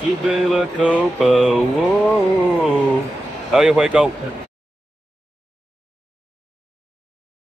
Sube la copa, whoa. Oh, up?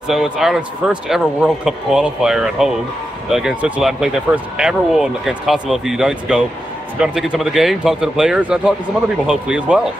So it's Ireland's first ever World Cup qualifier at home against Switzerland. Played their first ever one against Kosovo a few nights ago. So going to take in some of the game, talk to the players, and talk to some other people hopefully as well.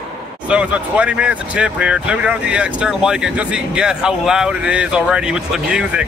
So it's about 20 minutes of tip here. Let me down the external mic and just so you can get how loud it is already with the music.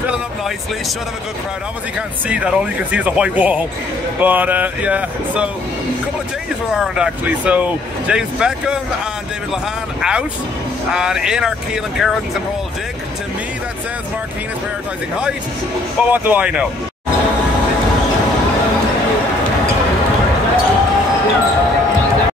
Filling up nicely, should have a good crowd. Obviously you can't see that, all you can see is a white wall. But uh, yeah, so a couple of changes for Ireland actually. So James Beckham and David Lehane out. And in are Keelan Cairns and Paul Dick. To me that says Mark is prioritising height. But what do I know?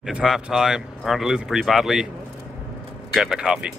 It's half time. Ireland are losing pretty badly. Getting a coffee.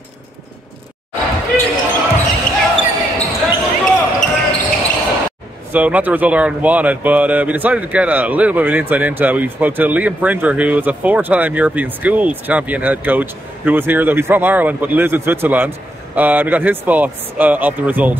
So not the result Ireland wanted, but uh, we decided to get a little bit of an insight into. We spoke to Liam Printer, who is a four-time European Schools champion head coach, who was here, though he's from Ireland but lives in Switzerland. Uh, and we got his thoughts uh, of the result.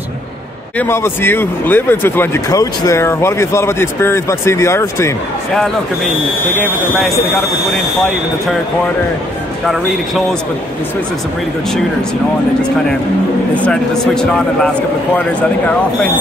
Liam, obviously you live in Switzerland, you coach there. What have you thought about the experience back seeing the Irish team? Yeah, look, I mean, they gave it their best. They got it within five in the third quarter. Got it really close, but the Swiss have some really good shooters, you know, and they just kind of they started to switch it on in the last couple of quarters. I think our offense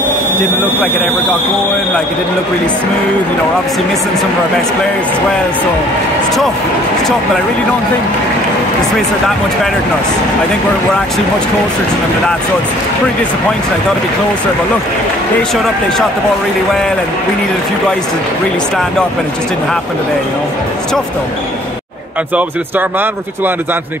didn't look like it ever got going. Like it didn't look really smooth. You know, obviously missing some of our best players as well. So it's tough. It's tough, but I really don't think the Swiss are that much better than us. I think we're, we're actually much closer to them than that. So it's pretty disappointing. I thought it'd be closer, but look, they showed up. They shot the ball really well, and we needed a few guys to really stand up, and it just didn't happen today. You know, it's tough though. And so obviously the star man for Switzerland is Anthony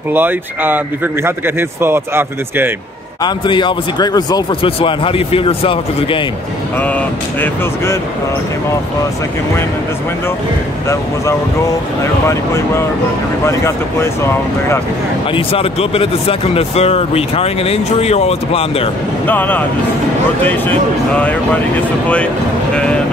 Polite, and we figured we had to get his thoughts after this game. Anthony, obviously great result for Switzerland. How do you feel yourself after the game? Uh, it feels good. Uh, came off uh, second win in this window. That was our goal. Everybody played well. Everybody got to play, so I'm very happy. And you saw a good bit at the second and the third. Were you carrying an injury, or what was the plan there? No, no, just rotation. Uh, everybody gets to play, and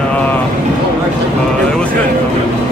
uh, it was good.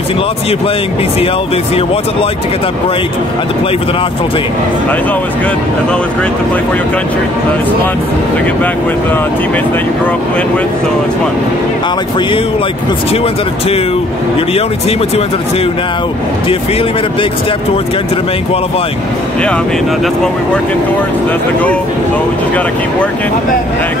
And obviously, we've seen lots of you playing BCL this year. What's it like to get that break and to play for the national team? Uh, it's always good. It's always great to play for your country. Uh, it's fun to get back with uh, teammates that you grew up playing with, so it's fun. And like for you, like because two wins out of two, you're the only team with two wins out of two now. Do you feel you made a big step towards getting to the main qualifying? Yeah, I mean uh, that's what we're working towards. That's the goal. So we just gotta keep working and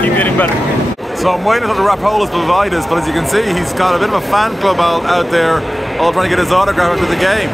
keep getting better. So I'm waiting for the Rapolas us, but as you can see, he's got a bit of a fan club out, out there, all trying to get his autograph after the game.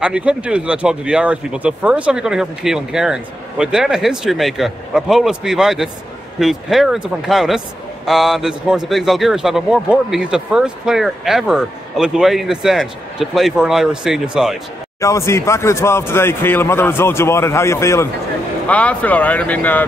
And we couldn't do this without talking to the Irish people. So first off, you're going to hear from Keelan Cairns, but then a history maker, Rapolas Buivydas, whose parents are from Kaunas, and is of course a big Zalgiris fan, but more importantly, he's the first player ever of Lithuanian descent to play for an Irish senior side. Obviously, back in the 12 today, Keelan, what the result you wanted? How are you feeling? I feel alright. I mean, uh,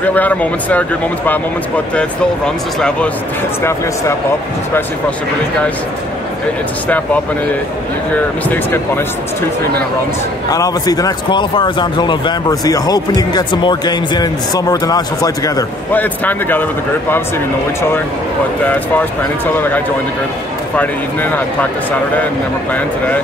we, we had our moments there, good moments, bad moments, but uh, it still runs this level. It's, it's definitely a step up, especially for us Super League guys. It, it's a step up, and it, your mistakes get punished. It's two, three minute runs. And obviously, the next qualifiers aren't until November, so you're hoping you can get some more games in in the summer with the national side together. Well, it's time together with the group. Obviously, we know each other, but uh, as far as playing each other, like I joined the group Friday evening, I had practice Saturday, and then we're playing today.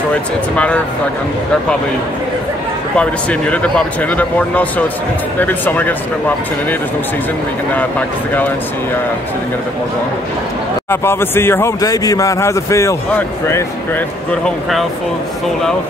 So it's it's a matter of like I'm, they're probably they're probably the same unit. They're probably training a bit more than us. So it's, it's maybe the summer gives us a bit more opportunity. There's no season. We can uh, practice together and see uh, see if we can get a bit more going. Obviously, your home debut, man. How's it feel? Oh, great, great. Good home crowd, full sold out.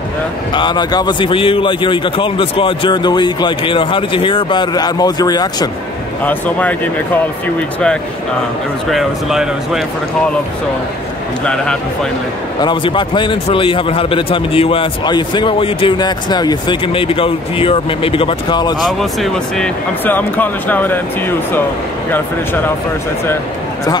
Yeah. And like obviously for you, like you know, you got called into the squad during the week. Like you know, how did you hear about it, and what was your reaction? Uh, so Mark gave me a call a few weeks back. Um, it was great. I was delighted. I was waiting for the call up, so I'm glad it happened finally. And obviously, you're back playing in Tralee, haven't had a bit of time in the US. Are you thinking about what you do next now? you're thinking maybe go to Europe, maybe go back to college? Uh, we'll see, we'll see. I'm still, I'm in college now at MTU, so we got to finish that out first, I'd say. So how,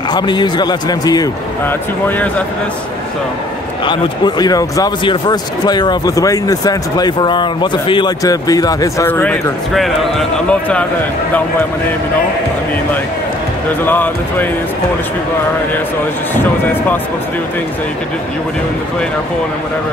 how many years you got left in MTU? Uh, two more years after this, so. And would, you know, because obviously you're the first player of Lithuanian descent to play for Ireland. What's Yeah. it feel like to be that history maker? It's great. I, I I love to have that down by my name. You know, I mean, like, there's a lot of Lithuanians, Polish people are here, so it just shows that it's possible to do things that you could do, you would do in Lithuania or Poland, and whatever.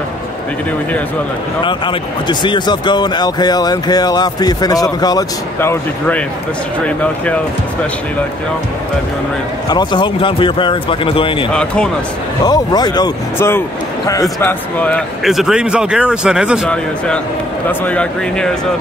You could do here as well. Like, you know, And, and could you see yourself going LKL, NKL after you finish Oh. up in college? that would be great. That's the dream. LKL, especially, like, you know, that'd be unreal. And what's the hometown for your parents back in Lithuania? Uh, Kaunas. oh, right. Oh, so Parents is, basketball, yeah. is the dream Zalgiris then, is it? Yeah. That's why you got green here as well.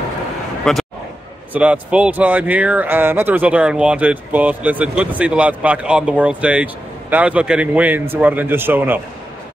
So that's full time here. Uh, not the result Ireland wanted, but listen, good to see the lads back on the world stage. Now it's about getting wins rather than just showing up.